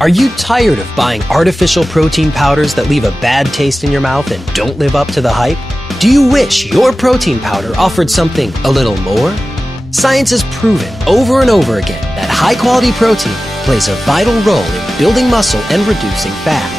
Are you tired of buying artificial protein powders that leave a bad taste in your mouth and don't live up to the hype? Do you wish your protein powder offered something a little more? Science has proven over and over again that high quality protein plays a vital role in building muscle and reducing fat.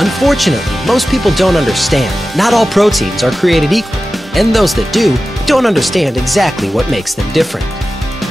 Unfortunately, most people don't understand that not all proteins are created equal, and those that do don't understand exactly what makes them different.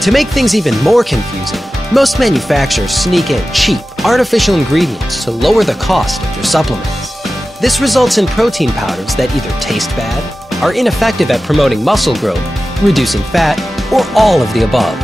To make things even more confusing, most manufacturers sneak in cheap, artificial ingredients to lower the cost of your supplements. This results in protein powders that either taste bad, are ineffective at promoting muscle growth, reducing fat, or all of the above.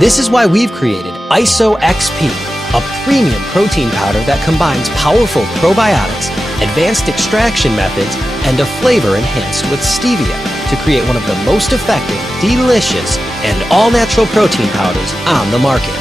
This is why we've created ISO XP, a premium protein powder that combines powerful probiotics, advanced extraction methods, and a flavor enhanced with stevia to create one of the most effective, delicious, and all-natural protein powders on the market.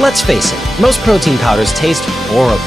Let's face it, most protein powders taste horrible.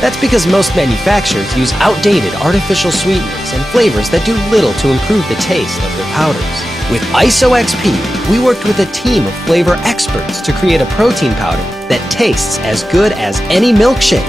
That's because most manufacturers use outdated artificial sweeteners and flavors that do little to improve the taste of their powders. With ISO XP, we worked with a team of flavor experts to create a protein powder that tastes as good as any milkshake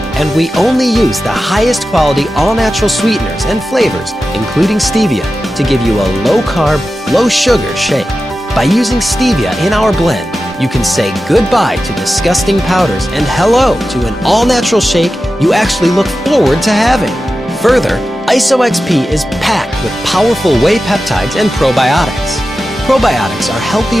and we only use the highest quality all-natural sweeteners and flavors, including stevia, to give you a low-carb, low-sugar shake. By using stevia in our blend, you can say goodbye to disgusting powders and hello to an all-natural shake you actually look forward to having. Further, IsoXP is packed with powerful whey peptides and probiotics. Probiotics are healthy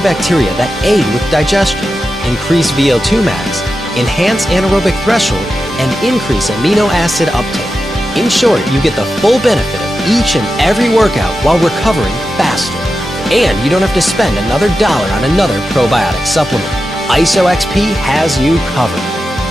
bacteria that aid with digestion, increase VO2 max, enhance anaerobic threshold, and increase amino acid uptake. In short, you get the full benefit of each and every workout while recovering faster. And you don't have to spend another dollar on another probiotic supplement. IsoXP has you covered.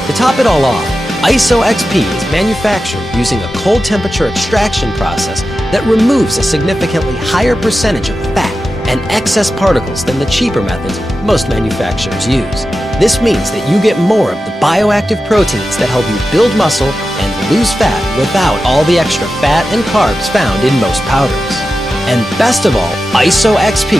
To top it all off, IsoXP is manufactured using a cold temperature extraction process that removes a significantly higher percentage of fat and excess particles than the cheaper methods most manufacturers use. This means that you get more of the bioactive proteins that help you build muscle and lose fat without all the extra fat and carbs found in most powders. And best of all, ISO XP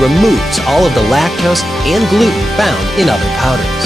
removes all of the lactose and gluten found in other powders.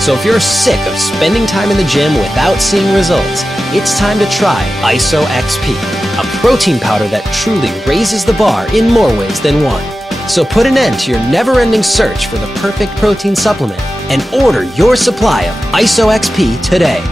So if you're sick of spending time in the gym without seeing results, it's time to try ISO XP, a protein powder that truly raises the bar in more ways than one. So put an end to your never-ending search for the perfect protein supplement and order your supply of ISO XP today.